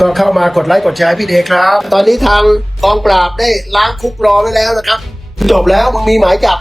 ก็เข้ามากดไลค์กดแชร์พี่เดครับ ตอนนี้ทางกองปราบได้ล้างคุกรอไว้แล้วนะครับ จบแล้วมึงมีหมายจับ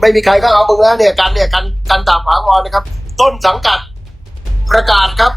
ไม่มีใครก็เอามึงแล้วเนี่ยกันเนี่ยกันกันตามหาวรนนะครับ ต้นสังกัดประกาศครับ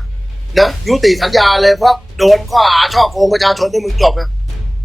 นะยุติสัญญาเลยเพราะโดนข้อหาช่อโกงประชาชนที่มึงจบนะ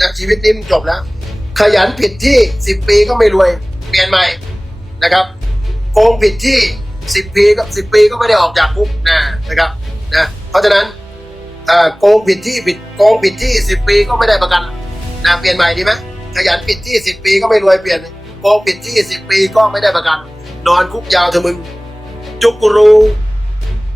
นะชีวิตนี้มึงจบแล้วขยันผิดที่สิบปีก็ไม่รวยเปลี่ยนใหม่นะครับ โกงผิดที่สิบปีก็สิบปีก็ไม่ได้ออกจากคุกนะนะครับนะเพราะฉะนั้น โกงผิดที่ผิดโกงผิดที่สิบปีก็ไม่ได้ประกันนะเปลี่ยนใหม่ดีไหมขยันผิดที่สิบปีก็ไม่รวยเปลี่ยนโกงผิดที่สิบปีก็ไม่ได้ประกัน นอนคุกยาวเถอะมึง จุกรู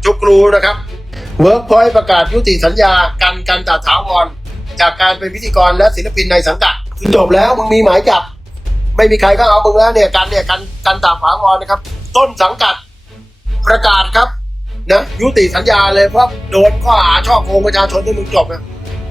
จุกรูนะครับเวิร์กพอยต์ประกาศยุติสัญญากันกันตาถาวร จากการเป็นพิธีกรและศิลปินในสังกัดคือจบแล้วมึงมีหมายจับ ไม่มีใครก็เอามึงแล้วเนี่ยกันเนี่ยกันกันตาถาวรนะครับ ต้นสังกัดประกาศครับ นะยุติสัญญาเลยเพราะโดนข้อหาช่อโกงประชาชนที่มึงจบนะ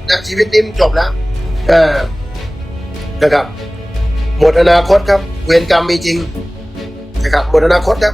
นะชีวิตนี้มึงจบแล้วเออนะครับ หมดอนาคตครับ เวรกรรมมีจริงนะครับหมดอนาคตครับ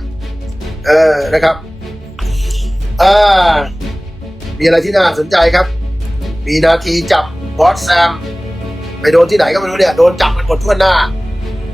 เออนะครับอ่ามีอะไรที่น่าสนใจครับ มีนาทีจับบอสแซมไปโดนที่ไหนก็ไม่รู้เนี่ยโดนจับกันหมดทั่วหน้า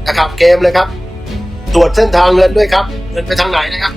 นะครับ เกมเลยครับ ตรวจเส้นทางเงินด้วยครับ เงินไปทางไหนนะครับ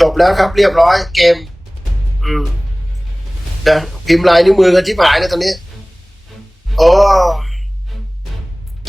จบแล้วครับ เรียบร้อยเกม อืมนะพิมพ์ลายนิ้วมือกันที่หายเลยตอนนี้โอ้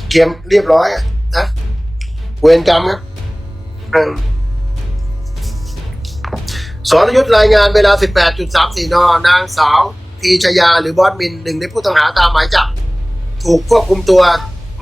เกมเรียบร้อยนะเวรกรรมครับอืมสรยุทธรายงานเวลา 18.34 น นางสาวพีชยาหรือบอสมินหนึ่งในผู้ต้องหาตามหมายจับ ถูกควบคุมตัว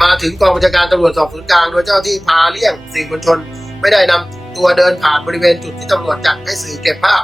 มาถึงกองบัญชาการตำรวจสอบสวนกลาง โดยเจ้าหน้าที่พาเลี่ยงสื่อมวลชน ไม่ได้นำ ตัวเดินผ่านบริเวณจุดที่ตำรวจจัดให้สื่อเก็บภาพ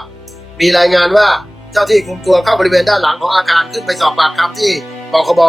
มีรายงานว่าเจ้าที่คุมตัวเข้าบริเวณด้านหลังของอาคารขึ้นไปสอบปากคำที่ปคบ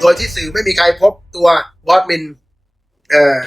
โดยที่สื่อไม่มีใครพบตัวบอสมินเอ่อ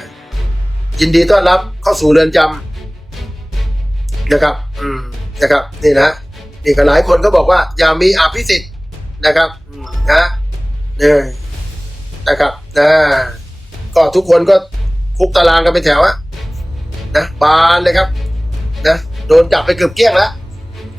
ยินดีต้อนรับเข้าสู่เรือนจำนะครับ อืมนะครับนี่นะนี่ก็หลายคนก็บอกว่า อย่ามีอภิสิทธิ์นะครับนะเนี่ยนะครับนะก็ทุกคนก็คุกตารางกันเป็นแถวอะ นะบานเลยครับนะโดนจับไปเกือบเกลี้ยงแล้ว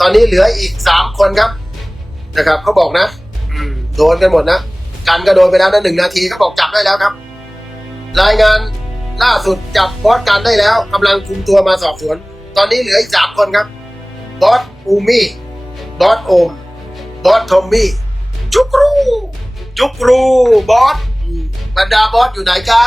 ตอนนี้เหลืออีกสามคนครับนะครับเขาบอกนะอืมโดนกันหมดนะกันก็โดนไปแล้วนะหนึ่งนาทีเขาบอกจับได้แล้วครับ รายงานล่าสุดจับบอสกันได้แล้วกำลังคุมตัวมาสอบสวน ตอนนี้เหลืออีกสามคนครับบอสอูมี่บอสโอมบอสทอมมี่จุกรูจุกรูบอสอืมบรรดาบอสอยู่ไหนจ้า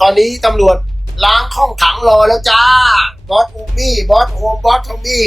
ตอนนี้ตำรวจ ล้างข้องขังรอแล้วจ้า บอสอูมี่ บอสโอมบอสทอมมี่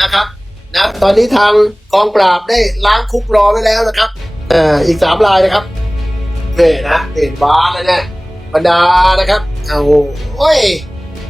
นะครับนะตอนนี้ทางกองปราบได้ล้างคุกรอไว้แล้วนะครับเอ่ออีกสามรายนะครับนี่นะเด่นบาสเลยเนี่ยบรรดานะครับเอาโอ้ย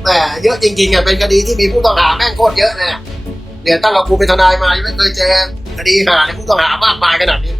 แหมเยอะจริงๆอะเป็นคดีที่มีผู้ต้องหาแม่งโคตรเยอะเนี่ยเนี่ยตั้งแต่กูเป็นทนายมายังไม่เคยเจอคดีหาในผู้ต้องหามากมายขนาดนี้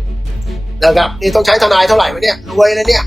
นะครับนี่ต้องใช้ทนายเท่าไหร่วะเนี่ยรวยเลยเนี่ย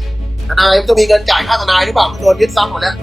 ทนายต้องมีเงินจ่ายค่าทนายหรือเปล่าโดนยึดทรัพย์หมดแล้ว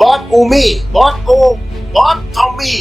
บอสอูมี่บอสโอบอสทอมมี่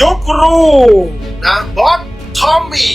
จุกรูนะบอสทอมมี่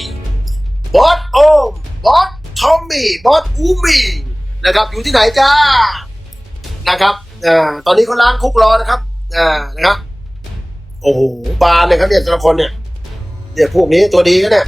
บอสโอมบอสทอมมี่บอสอูมี่นะครับอยู่ที่ไหนจ้านะครับอ่าตอนนี้เขาล้างคุกรอนะครับอ่านะครับโอ้โหบานเลยครับเนี่ยแต่ละคนเนี่ยเนี่ยพวกนี้ตัวดีก็เนี่ย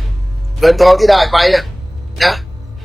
เงินทองที่ได้ไปเนี่ยนะ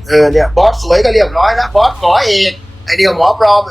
เออเนี่ยบอสสวยก็เรียบร้อยแล้วบอสหมอเอกไอเดียวหมอปลอม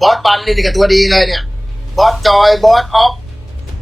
บอสปันนี่นี่ก็ตัวดีเลยเนี่ย บอสจอย บอสออฟ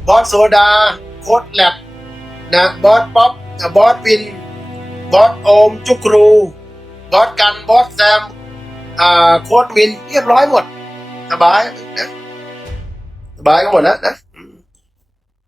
บอสโซดา โค้ดแลบนะ บอสป๊อป บอสวิน บอสโอม จุกรู บอสกัน บอสแซม อ่า โค้ดวิน เรียบร้อยหมด สบายนะสบายก็หมดแล้วนะ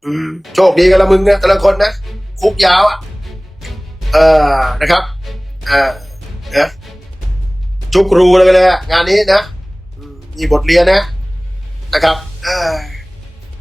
อืม โชคดีกันละมึงนะแต่ละคนนะ คุกยาวอะ เออนะครับ อ่านะจุกรูเลยไปเลยงานนี้นะ มีบทเรียนนะนะครับ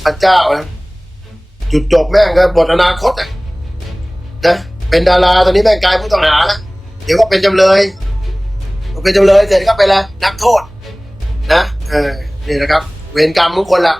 พระเจ้านะจุดจบแม่งก็บทอนาคตอะนะเป็นดาราตอนนี้แม่งกลายผู้ต้องหาแล้วเดี๋ยวก็เป็นจำเลยเป็นจำเลยเสร็จก็เป็นอะนักโทษ นะเออนี่นะครับ เวรกรรมทุกคนละ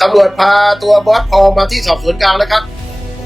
ตำรวจพาตัวบอสพอมาที่สอบสวนกลางแล้วครับ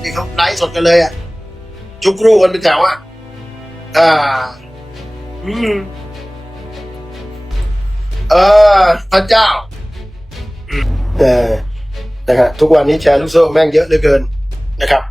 นี่เขาไลฟ์สดกันเลยอะจุกรูกันเป็นแถวอะอ่า อืม เออพระเจ้าเออนะครับทุกวันนี้แชร์ลูกโซ่แม่งเยอะเหลือเกินนะครับ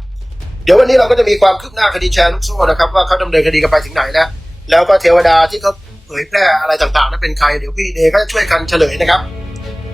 เดี๋ยววันนี้เราก็จะมีความคืบหน้าคดีแชร์ลูกโซ่นะครับว่าเขาดำเนินคดีกันไปถึงไหนแล้วแล้วก็เทวดาที่เขาเผยแพร่อะไรต่างๆนั้นเป็นใครเดี๋ยวพี่เดก็จะช่วยกันเฉลยนะครับ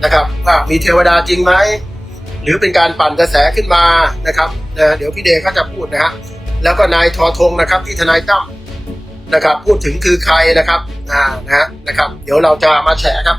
นะครับว่ามีเทวดาจริงไหมหรือเป็นการปั่นกระแสขึ้นมานะครับนะเดี๋ยวพี่เดก็จะพูดนะฮะแล้วก็นายทอทงนะครับที่ทนายตั้ม นะครับพูดถึงคือใครนะครับอ่านะฮะนะครับ เดี๋ยวเราจะมาแฉครับ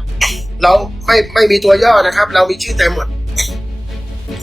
เราไม่ไม่มีตัวย่อนะครับ เรามีชื่อเต็มหมด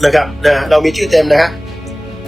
นะครับนะเรามีชื่อเต็มนะฮะ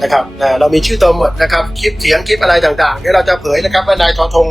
นะครับนะเรามีชื่อเต็มหมดนะครับคลิปเสียงคลิปอะไรต่างๆเดี๋ยวเราจะเผยนะครับว่านายทอทง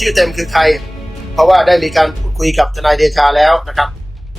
ชื่อเต็มคือใคร เพราะว่าได้มีการพูดคุยกับทนายเดชาแล้วนะครับ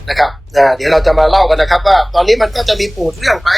นะครับนะเดี๋ยวเราจะมาเล่ากันนะครับ ว่าตอนนี้มันก็จะมีปูดเรื่องไป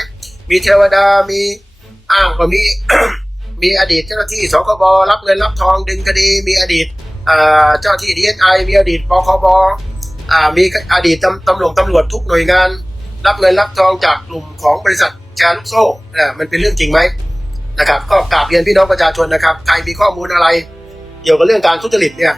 มีเทวดามีอ้างว่ามี มีอดีตเจ้าหน้าที่สคบรับเงินรับทองดึงคดี มีอดีตเจ้าที่ดีเอสไอมีอดีตปคบมีอดีตตำตำรวจตำรวจทุกหน่วยงาน รับเงินรับทองจากกลุ่มของบริษัทแชร์ลูกโซ่อ่ามันเป็นเรื่องจริงไหมนะครับ ก็กราบเรียนพี่น้องประชาชนนะครับใครมีข้อมูลอะไร เกี่ยวกับเรื่องการทุจริตเนี่ย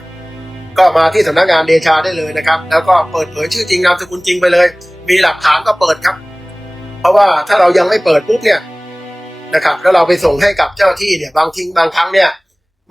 ก็มาที่สำนักงานเดชาได้เลยนะครับ แล้วก็เปิดเผยชื่อจริงนามสกุลจริงไปเลย มีหลักฐานก็เปิดครับ เพราะว่าถ้าเรายังไม่เปิดปุ๊บเนี่ย นะครับ แล้วเราไปส่งให้กับเจ้าที่เนี่ยบางทีบางครั้งเนี่ย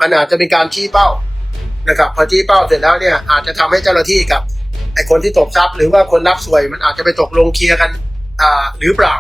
มันอาจจะเป็นการชี้เป้านะครับพอชี้เป้าเสร็จแล้วเนี่ยอาจจะทำให้เจ้าหน้าที่กับไอ้คนที่ตกทรัพย์ หรือว่าคนรับสวยมันอาจจะไปตกลงเคลียร์กันอ่าหรือเปล่า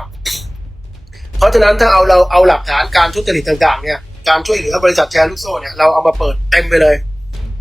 เพราะฉะนั้นถ้าเอาเราเอาหลักฐานการทุจริตต่างๆเนี่ยการช่วยเหลือบริษัทแชร์ลูกโซ่เนี่ยเราเอามาเปิดเต็มไปเลย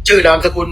ชื่อนามสกุล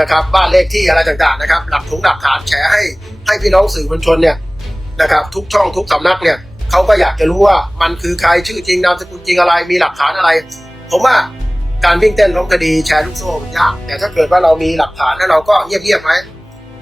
นะครับบ้านเลขที่อะไรต่างๆนะครับ หลักถุงหลักฐานแฉให้ให้พี่น้องสื่อมวลชนเนี่ยนะครับทุกช่องทุกสำนักเนี่ย เขาก็อยากจะรู้ว่ามันคือใครชื่อจริงนามสกุลจริงอะไรมีหลักฐานอะไร ผมว่าการวิ่งเต้นร้องคดีแชร์ลูกโซ่มันยากแต่ถ้าเกิดว่าเรามีหลักฐานแล้วเราก็เงียบๆไว้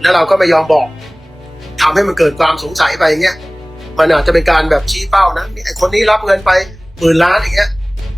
แล้วเราก็ไม่ยอมบอกทำให้มันเกิดความสงสัยไปอย่างเงี้ยมันอาจจะเป็นการแบบชี้เป้านะนี่ไอคนนี้รับเงินไปหมื่นล้านอย่างเงี้ย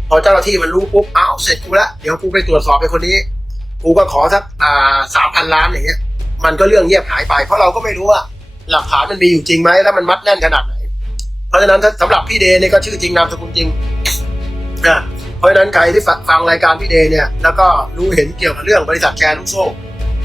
พอเจ้าหน้าที่มันรู้ปุ๊บอ้าวเสร็จกูละเดี๋ยวกูไปตรวจสอบไอคนนี้กูก็ขอสักอ่าสามพันล้านอย่างเงี้ย มันก็เรื่องเงียบหายไป เพราะเราก็ไม่รู้ว่าหลักฐานมันมีอยู่จริงไหมแล้วมันมัดแน่นขนาดไหน ราะฉะนั้นถ้าสำหรับพี่เดย์เนี่ยก็ชื่อจริงนามสกุลจริงนะเพราะฉะนั้นใครที่ฟังรายการพี่เดย์เนี่ยแล้วก็รู้เห็นเกี่ยวกับเรื่องบริษัทแชร์ลูกโซ่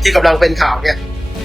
ที่กำลังเป็นข่าวเนี่ย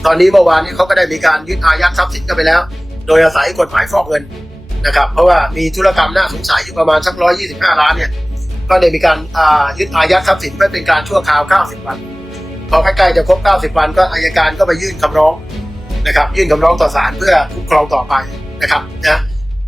ตอนนี้เมื่อวานนี้เขาก็ได้มีการยึดอายัดทรัพย์สินกันไปแล้ว โดยอาศัยกฎหมายฟอกเงินนะครับ เพราะว่ามีธุรกรรมน่าสงสัยอยู่ประมาณสักร้อยยี่สิบห้าล้านเนี่ยก็ได้มีการยึดอายัดทรัพย์สินไว้เป็นการชั่วคราว 90 วัน พอใกล้ๆจะครบ 90 วัน ก็อายการก็ไปยื่นคำร้องนะครับ ยื่นคำร้องต่อศาลเพื่อคุ้มครองต่อไปนะครับนะ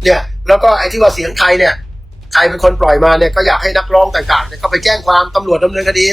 เนี่ยแล้วก็ไอ้ที่ว่าเสียงใครเนี่ยใครเป็นคนปล่อยมาเนี่ยก็อยากให้นักร้องต่างๆเนี่ยก็ไปแจ้งความตำรวจดำเนินคดี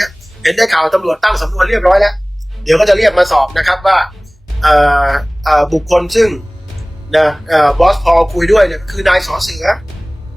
เห็นได้ข่าวตำรวจตั้งสำนวนเรียบร้อยแล้ว เดี๋ยวก็จะเรียกมาสอบนะครับว่าบุคคลซึ่งนะบอสพอคุยด้วยเนี่ยคือนายสอเสือ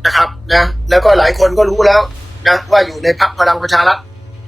นะครับนะแล้วก็หลายคนก็รู้แล้วนะว่าอยู่ในพักพลังประชารัฐ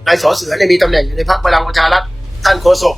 นายสอเสือเนี่ยมีตำแหน่งอยู่ในพักพลังประชารัฐท่านโฆษก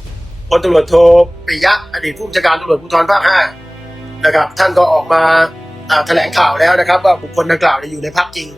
พลตำรวจโทปิยะอดีตผู้บัญชาการตำรวจภูธรภาคห้านะครับท่านก็ออกมา แถลงข่าวแล้วนะครับ ว่าบุคคลดังกล่าวอยู่ในพักจริง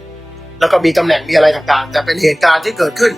แล้วก็มีตำแหน่งมีอะไรต่างๆ แต่เป็นเหตุการณ์ที่เกิดขึ้น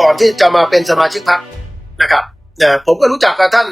ก่อนที่จะมาเป็นสมาชิกพักนะครับนะผมก็รู้จักกับท่าน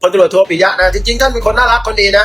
พลตรวจโทปิยะนะจริงๆท่านเป็นคนน่ารักคนดีนะ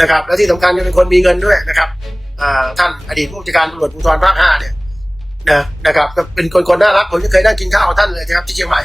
นะครับและที่สำคัญยังเป็นคนมีเงินด้วยนะครับท่านอดีตผู้บัญชาการตำรวจภูธรภาคห้าเนี่ยนะนะครับเป็นคนคนน่ารักผมจะเคยนั่งกินข้าวท่านเลยนะครับที่เชียงใหม่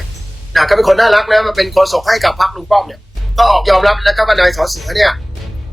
นะก็เป็นคนน่ารักนะมาเป็นโฆษกให้กับพรรคลุงป้อมเนี่ยก็ออกยอมรับแล้วก็ว่านายสอเสือเนี่ย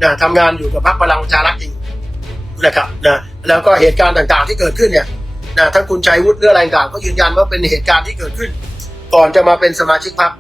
นะทำงานอยู่กับพรรคพลังประชารัฐจริงนะครับนะแล้วก็เหตุการณ์ต่างๆที่เกิดขึ้นเนี่ยนะทั้งคุณชัยวุฒิหรืออะไรต่างๆก็ยืนยันว่าเป็นเหตุการณ์ที่เกิดขึ้น ก่อนจะมาเป็นสมาชิกพรรค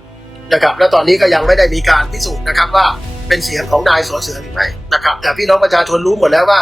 นะครับและตอนนี้ก็ยังไม่ได้มีการพิสูจน์นะครับว่าเป็นเสียงของนายสอเสือหรือไม่นะครับแต่พี่น้องประชาชนรู้หมดแล้วว่า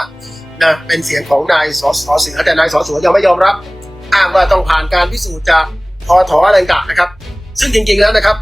นะเป็นเสียงของนายสอสอเสือแต่นายสอเสือยังไม่ยอมรับ อ้างว่าต้องผ่านการพิสูจน์จากพอถออะไรต่างๆนะครับ ซึ่งจริงๆแล้วนะครับ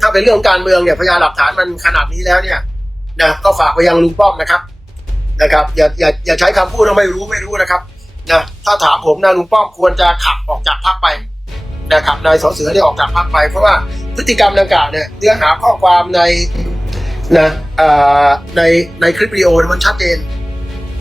ถ้าเป็นเรื่องการเมืองเนี่ยพยานหลักฐานมันขนาดนี้แล้วเนี่ย นะก็ฝากไปยังลุงป้อมนะครับนะครับอย่าอย่าอย่าใช้คำพูดว่าไม่รู้ไม่รู้นะครับนะถ้าถามผมนะลุงป้อมควรจะขับออกจากพรรคไปนะครับนายสอเสือได้ออกจากพรรคไป เพราะว่าพฤติกรรมดังกล่าวเนี่ยเนื้อหาข้อความในนะอ่าในในคลิปวิดีโอมันชัดเจน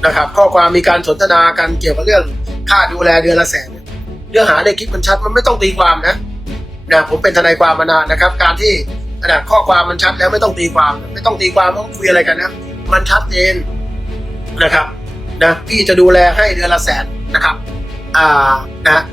นะครับ ข้อความมีการสนทนากันเกี่ยวกับเรื่องค่าดูแลเดือนละแสนเนี่ยเนื้อหาในคลิปมันชัดมันไม่ต้องตีความนะนะผมเป็นทนายความมานานนะครับ การที่ นะข้อความมันชัดแล้วไม่ต้องตีความ ไม่ต้องตีความต้องคุยอะไรกันนะมันชัดเจนนะครับนะพี่จะดูแลให้เดือนละแสนนะครับ อ่านะ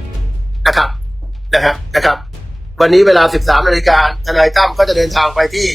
นะครับนะครับนะครับ วันนี้เวลา 13นาฬิกาทนายตั้มก็จะเดินทางไปที่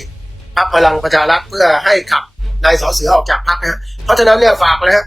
พรรคพลังประชารัฐเพื่อให้ขับนายสอเสือออกจากพรรคนะฮะเพราะฉะนั้นเนี่ยฝากเลยฮะ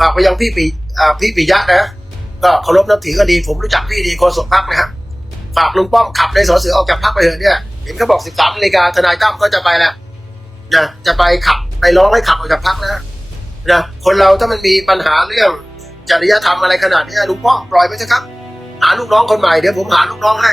ฝากไปยังพี่ปีอ่าพี่ปิยะนะก็เคารพนับถือก็ดีผมรู้จักพี่ดีโฆษกพักนะครับฝากลุงป้อมขับในสอเสือออกจากพักไปเถอะเนี่ย เห็นเขาบอก13นาฬิกาทนายตั้มก็จะไปแล้วนะจะไปขับไปร้องให้ขับออกจากพักนะนะคนเราถ้ามันมีปัญหาเรื่องจริยธรรมอะไรขนาดนี้ลุงป้อมปล่อยไปเถอะครับ หาลูกน้องคนใหม่เดี๋ยวผมหาลูกน้องให้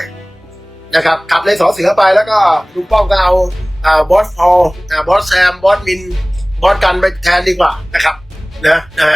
นะครับขับในสอเสือไปแล้วก็ลุงป้อมก็เอาบอสพอลบอสแซมบอสมินบอสกันไปแทนดีกว่านะครับนะนะ